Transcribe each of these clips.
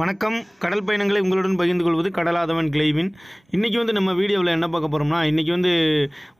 வணக்கம். கடல் பயணங்களை உங்களுடன் பகிர்ந்து கொள்வது கடலாதவன் கிளைவின். இன்றைக்கி வந்து நம்ம வீடியோவில் என்ன பார்க்க போகிறோம்னா இன்றைக்கி வந்து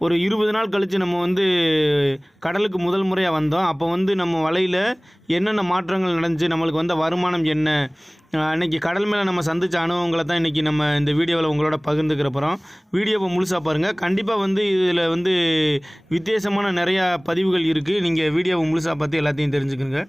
ஒரு இருபது நாள் கழித்து நம்ம வந்து கடலுக்கு முதல் முறையாக வந்தோம். அப்போ வந்து நம்ம வலையில் என்னென்ன மாற்றங்கள் நடந்துச்சு நம்மளுக்கு வந்த வருமானம் என்ன அன்றைக்கி கடல் மேலே நம்ம சந்திச்ச அனுபவங்களை தான் இன்றைக்கி நம்ம இந்த வீடியோவில் உங்களோட பகிர்ந்துக்கிற போகிறோம் வீடியோவை முழுசாக பாருங்கள் கண்டிப்பாக வந்து இதில் வந்து வித்தியாசமான நிறையா பதிவுகள் இருக்குது நீங்கள் வீடியோவை முழுசாக பார்த்து எல்லாத்தையும் தெரிஞ்சுக்கோங்க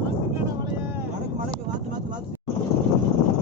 மடக்கு மடக்கு மாத்து மாத்து மாத்து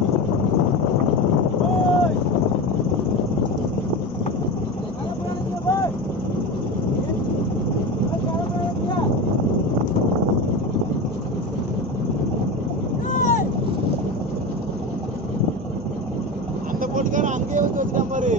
அந்த போட்டுக்காரன் அங்கேயே வந்து வச்சுட்டான் பாரு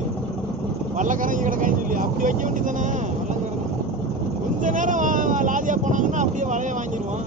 வள்ளக்காரன் இங்கே கிடக்கான்னு சொல்லி அப்படி வைக்க வேண்டியதானே வள்ளக்காரன் கொஞ்ச நேரம் வா- லாதியா போனாங்கன்னா அப்படியே வலைய வாங்கிடுவான்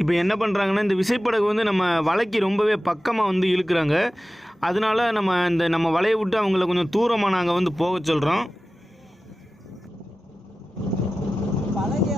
இப்போ என்ன பண்ணுறாங்கன்னா இந்த விசைப்படகு வந்து நம்ம வலைக்கு ரொம்பவே பக்கமாக வந்து இழுக்கிறாங்க. அதனால நம்ம இந்த நம்ம வலையை விட்டு அவங்கள கொஞ்சம் தூரமாக நாங்கள் வந்து போக சொல்கிறோம் பழகி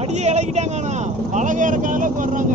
அடியே இறக்கிட்டாங்க ஆனா பலகை இறக்காத போடுறாங்க.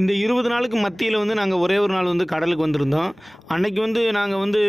இந்த இருபது நாளுக்கு மத்தியில் வந்து நாங்கள் ஒரே ஒரு நாள் வந்து கடலுக்கு வந்திருந்தோம். அன்னைக்கு வந்து நாங்கள் வந்து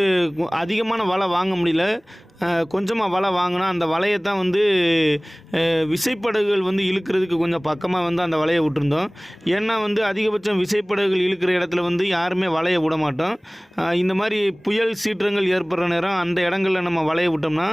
அதிகமான வலை வாங்க முடியல. கொஞ்சமாக வலை வாங்கினா அந்த வலையை தான் வந்து விசைப்படகுகள் வந்து இழுக்கிறதுக்கு கொஞ்சம் பக்கமாக வந்து அந்த வலையை விட்டுருந்தோம். ஏன்னா வந்து அதிகபட்சம் விசைப்படகுகள் இழுக்கிற இடத்துல வந்து யாருமே வலையை விட மாட்டோம். இந்த மாதிரி புயல் சீற்றங்கள் ஏற்படுற நேரம் அந்த இடங்களில் நம்ம வலையை விட்டோம்னா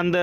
அந்த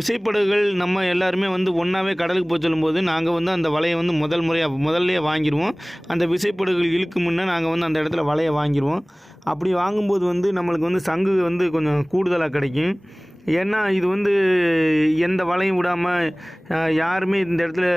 விசைப்படகுகள் நம்ம எல்லாருமே வந்து ஒன்றாவே கடலுக்கு போய் சொல்லும்போது நாங்கள் வந்து அந்த வலையை வந்து முதல் முறையாக முதல்லையே வாங்கிடுவோம். அந்த விசைப்படகுகள் இழுக்கு முன்னே நாங்கள் வந்து அந்த இடத்துல வலையை வாங்கிடுவோம். அப்படி வாங்கும்போது வந்து நம்மளுக்கு வந்து சங்கு வந்து கொஞ்சம் கூடுதலாக கிடைக்கும். ஏன்னா இது வந்து எந்த வலையும் விடாமல் யாருமே இந்த இடத்துல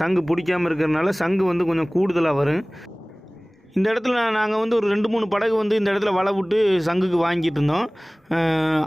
சங்கு பிடிக்காம இருக்கிறதுனால சங்கு வந்து கொஞ்சம் கூடுதலாக வரும். இந்த இடத்துல நாங்கள் வந்து ஒரு ரெண்டு மூணு படகு வந்து இந்த இடத்துல வலை விட்டு சங்குக்கு வாங்கிட்டு இருந்தோம்.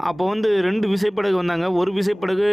அப்போ வந்து ரெண்டு விசைப்படகு வந்தாங்க. ஒரு விசைப்படகு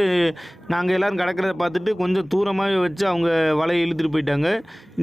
நாங்கள் எல்லோரும் கிடக்கிறத பார்த்துட்டு கொஞ்சம் தூரமாகவே வச்சு அவங்க வலையை இழுத்துட்டு போயிட்டாங்க.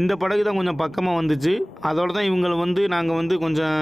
இந்த படகு தான் கொஞ்சம் பக்கமாக வந்துச்சு. அதோட தான் இவங்களை வந்து நாங்கள் வந்து கொஞ்சம்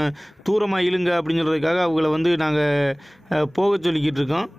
தூரமாக இழுங்க அப்படின்னு சொல்கிறதுக்காக அவங்கள வந்து நாங்கள் போக சொல்லிக்கிட்டு இருக்கோம்.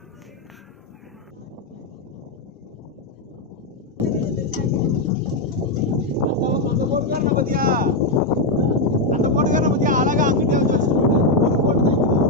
அந்த போட்டுக்காரனை பத்தியா அந்த போட்டுக்காரனை பத்தியா அழகா அங்கிட்டே வச்சு வச்சுட்டு போயிட்டான். ஒரு போட்டு தான் இருக்குது.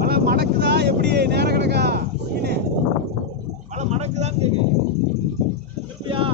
வலை மடக்குதா எப்படி நேர கிடக்கா மீனு வலை மடக்குதான்னு கேக்கு திருப்பியா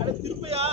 அட திருப்பியா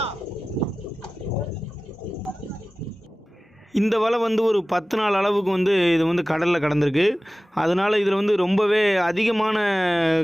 இந்த வலை வந்து ஒரு பத்து நாள் அளவுக்கு வந்து இது வந்து கடலில் கடந்திருக்கு. அதனால் இதில் வந்து ரொம்பவே அதிகமான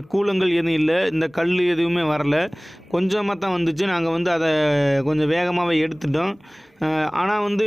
கூலங்கள் எதுவும் இல்லை. இந்த கல் எதுவுமே வரல. கொஞ்சமாக தான் வந்துச்சு. நாங்கள் வந்து அதை கொஞ்சம் வேகமாகவே எடுத்துட்டோம். ஆனால் வந்து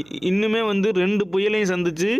இ- இன்னுமே வந்து ரெண்டு புயலையும் சந்திச்சு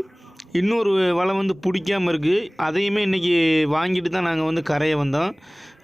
இன்னொரு வலை வந்து பிடிக்காமல் இருக்குது அதையுமே இன்றைக்கி வாங்கிட்டு தான் நாங்கள் வந்து கரையை வந்தோம்.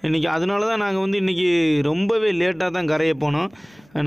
இன்றைக்கி அதனால தான் நாங்கள் வந்து இன்றைக்கி ரொம்பவே லேட்டாக தான் கரையை போனோம்.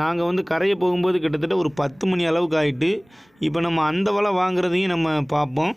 நாங்கள் வந்து கரையை போகும்போது கிட்டத்தட்ட ஒரு பத்து மணி அளவுக்கு ஆயிட்டு இப்போ நம்ம அந்த வலை வாங்குறதையும் நம்ம பார்ப்போம்.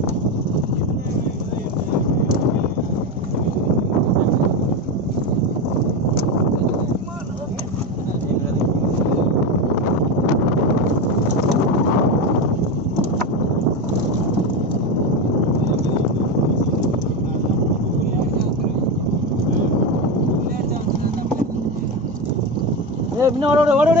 முன்ன ஓட ஓட ஓட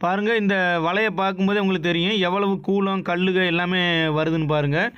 பாருங்கள் இந்த வலையை பார்க்கும்போதே உங்களுக்கு தெரியும் எவ்வளவு கூலம் கல்லுக எல்லாமே வருதுன்னு பாருங்கள்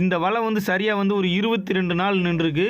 இந்த வலை வந்து சரியாக வந்து ஒரு இருபத்தி ரெண்டு நாள் நின்றுருக்கு.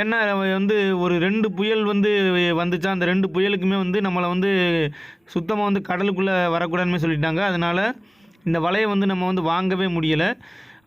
ஏன்னா வந்து ஒரு ரெண்டு புயல் வந்து வந்துச்சா அந்த ரெண்டு புயலுக்குமே வந்து நம்மளை வந்து சுத்தமாக வந்து கடலுக்குள்ளே வரக்கூடாதுன்னு சொல்லிட்டாங்க. அதனால் இந்த வலையை வந்து நம்ம வந்து வாங்கவே முடியலை.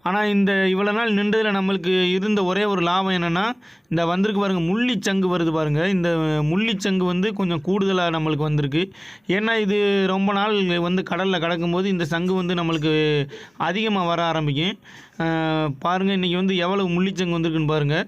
ஆனால் இந்த இவ்வளோ நாள் நின்றதில் நம்மளுக்கு இருந்த ஒரே ஒரு லாபம் என்னென்னா இந்த வந்திருக்கு பாருங்கள் முள்ளிச்சங்கு வருது பாருங்கள் இந்த முள்ளிச்சங்கு வந்து கொஞ்சம் கூடுதலாக நம்மளுக்கு வந்திருக்கு. ஏன்னா இது ரொம்ப நாள் வந்து கடலில் கிடக்கும்போது இந்த சங்கு வந்து நம்மளுக்கு அதிகமாக வர ஆரம்பிக்கும். பாருங்கள் இன்றைக்கி வந்து எவ்வளவு முள்ளிச்சங்கு வந்திருக்குன்னு பாருங்கள்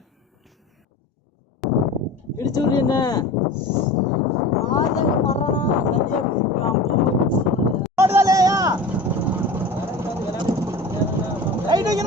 என்ன மரணம். சரியா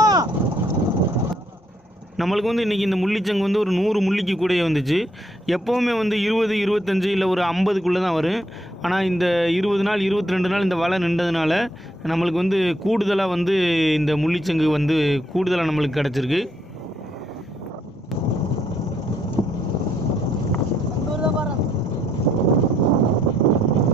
ரைட் நம்மளுக்கு வந்து இன்றைக்கி இந்த முள்ளிச்சங்கு வந்து ஒரு நூறு முள்ளிக்கு கூடயே வந்துச்சு. எப்போவுமே வந்து இருபது இருபத்தஞ்சு இல்லை ஒரு ஐம்பதுக்குள்ளே தான் வரும். ஆனால் இந்த இருபது நாள் இருபத்தி ரெண்டு நாள் இந்த வலை நின்றதுனால நம்மளுக்கு வந்து கூடுதலாக வந்து இந்த முள்ளிச்சங்கு வந்து கூடுதலாக நம்மளுக்கு கிடச்சிருக்கு.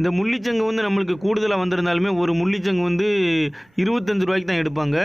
இந்த முள்ளிச்சங்கு வந்து நம்மளுக்கு கூடுதலாக வந்திருந்தாலுமே ஒரு முள்ளிச்சங்கு வந்து இருபத்தஞ்சு ரூபாய்க்கு தான் எடுப்பாங்க.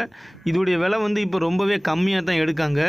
இதோடைய விலை வந்து இப்போ ரொம்பவே கம்மியாக தான் எடுக்காங்க.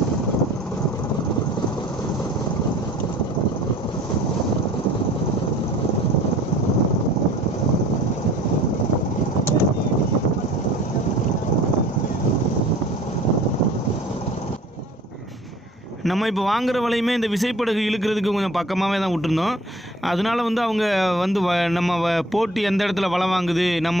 நம்ம இப்போ வாங்குற வலையுமே இந்த விசைப்படகு இழுக்கிறதுக்கு கொஞ்சம் பக்கமாகவே தான் விட்டுருந்தோம். அதனால வந்து அவங்க வந்து வ- நம்ம வ- போட்டு எந்த இடத்துல வலை வாங்குது நம்ம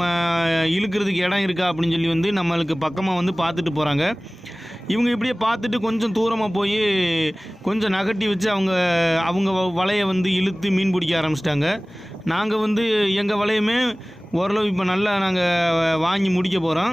இழுக்கிறதுக்கு இடம் இருக்கா அப்படின்னு சொல்லி வந்து நம்மளுக்கு பக்கமாக வந்து பார்த்துட்டு போகிறாங்க இவங்க இப்படியே பார்த்துட்டு கொஞ்சம் தூரமாக போய் கொஞ்சம் நகட்டி வச்சு அவங்க அவங்க வ- வலையை வந்து இழுத்து மீன் பிடிக்க ஆரம்பிச்சிட்டாங்க. நாங்கள் வந்து எங்கள் வலையுமே ஓரளவு இப்போ நல்லா நாங்கள் வாங்கி முடிக்க போகிறோம்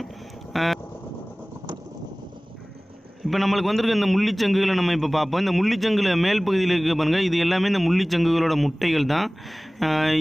இப்போ நம்மளுக்கு வந்திருக்க இந்த முள்ளிச்சங்குகளை நம்ம இப்போ பார்ப்போம். இந்த முள்ளிச்சங்குல மேல் பகுதியில் இருக்க பாருங்கள் இது எல்லாமே இந்த முள்ளிச்சங்குகளோட முட்டைகள் தான்.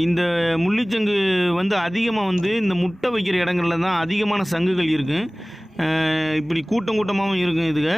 இந்த முள்ளிச்சங்கு வந்து அதிகமாக வந்து இந்த முட்டை வைக்கிற இடங்கள்ல தான் அதிகமான சங்குகள் இருக்குது இப்படி கூட்டம் கூட்டமாகவும் இருக்கும் இதுக்கு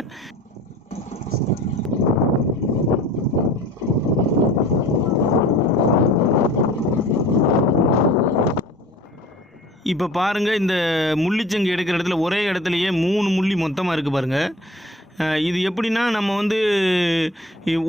இப்போ பாருங்கள் இந்த முள்ளிச்சங்கு எடுக்கிற இடத்துல ஒரே இடத்துலையே மூணு முள்ளி மொத்தமாக இருக்குது பாருங்கள் இது எப்படின்னா நம்ம வந்து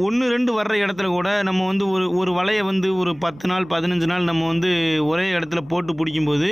ஒன்று ரெண்டு வர்ற இடத்துல கூட நம்ம வந்து ஒரு ஒரு வலையை வந்து ஒரு பத்து நாள் பதினஞ்சு நாள் நம்ம வந்து ஒரே இடத்துல போட்டு பிடிக்கும்போது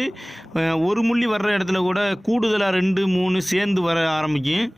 ஒரு முள்ளி வர்ற இடத்துல கூட கூடுதலாக ரெண்டு மூணு சேர்ந்து வர ஆரம்பிக்கும்.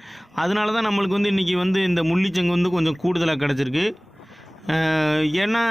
அதனால தான் நம்மளுக்கு வந்து இன்றைக்கி வந்து இந்த முள்ளிச்சங்கு வந்து கொஞ்சம் கூடுதலாக கிடச்சிருக்கு. ஏன்னா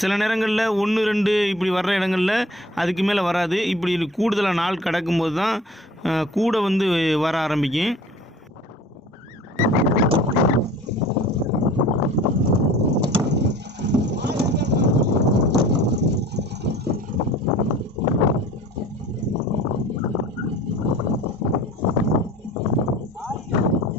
சில நேரங்களில் ஒன்று ரெண்டு இப்படி வர்ற இடங்களில் அதுக்கு மேலே வராது. இப்படி கூடுதலாக நாள் கடக்கும்போது தான் கூட வந்து வர ஆரம்பிக்கும்.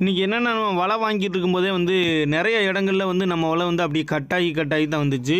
இன்றைக்கி என்னென்னா நம்ம வலை வாங்கிட்டு இருக்கும்போதே வந்து நிறைய இடங்களில் வந்து நம்ம வலை வந்து அப்படியே கட்டாகி கட்டாகி தான் வந்துச்சு.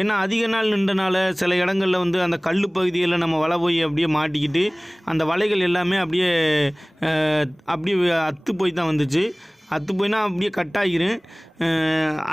ஏன்னா அதிக நாள் நின்றனால சில இடங்களில் வந்து அந்த கல் பகுதியில் நம்ம வலை போய் அப்படியே மாட்டிக்கிட்டு அந்த வலைகள் எல்லாமே அப்படியே அப்படியே அத்து போய் தான் வந்துச்சு. அத்து போய்னா அப்படியே கட் ஆகிரும்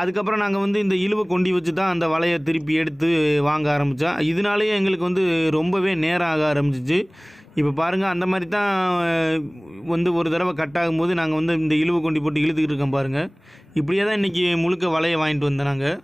அதுக்கப்புறம் நாங்கள் வந்து இந்த இழுவை கொண்டி வச்சு தான் அந்த வலையை திருப்பி எடுத்து வாங்க ஆரம்பித்தோம் இதனாலேயே எங்களுக்கு வந்து ரொம்பவே நேரம் ஆக ஆரம்பிச்சிச்சு. இப்போ பாருங்கள் அந்த மாதிரி தான் வந்து ஒரு தடவை கட் ஆகும்போது நாங்கள் வந்து இந்த இழுவு கொண்டி போட்டு இழுத்துக்கிட்டு இருக்கோம் பாருங்கள் இப்படியே தான் இன்றைக்கி முழுக்க வலையை வாங்கிட்டு வந்தோம் நாங்கள்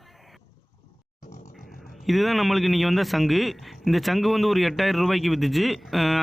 இதுதான் நம்மளுக்கு இன்றைக்கி வந்த சங்கு. இந்த சங்கு வந்து ஒரு எட்டாயிரம் ரூபாய்க்கு விற்றுச்சு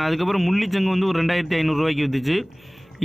அதுக்கப்புறம் முள்ளி சங்கு வந்து ஒரு ரெண்டாயிரத்தி ஐநூறுரூவாய்க்கு விற்றுச்சு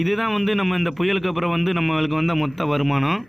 இதுதான் வந்து நம்ம இந்த புயலுக்கு அப்புறம் வந்து நம்மளுக்கு வந்த மொத்த வருமானம்.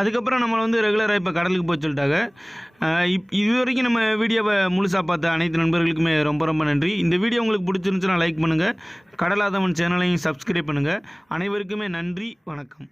அதுக்கப்புறம் நம்மளை வந்து ரெகுலராக இப்போ கடலுக்கு போய் சொல்லிட்டாங்க. இப் இது வரைக்கும் நம்ம வீடியோவை முழுசாக பார்த்த அனைத்து நண்பர்களுக்குமே ரொம்ப ரொம்ப நன்றி. இந்த வீடியோ உங்களுக்கு பிடிச்சிருந்துச்சுன்னா லைக் பண்ணுங்கள் கடலாதவன் சேனலையும் சப்ஸ்கிரைப் பண்ணுங்கள் அனைவருக்குமே நன்றி. வணக்கம்.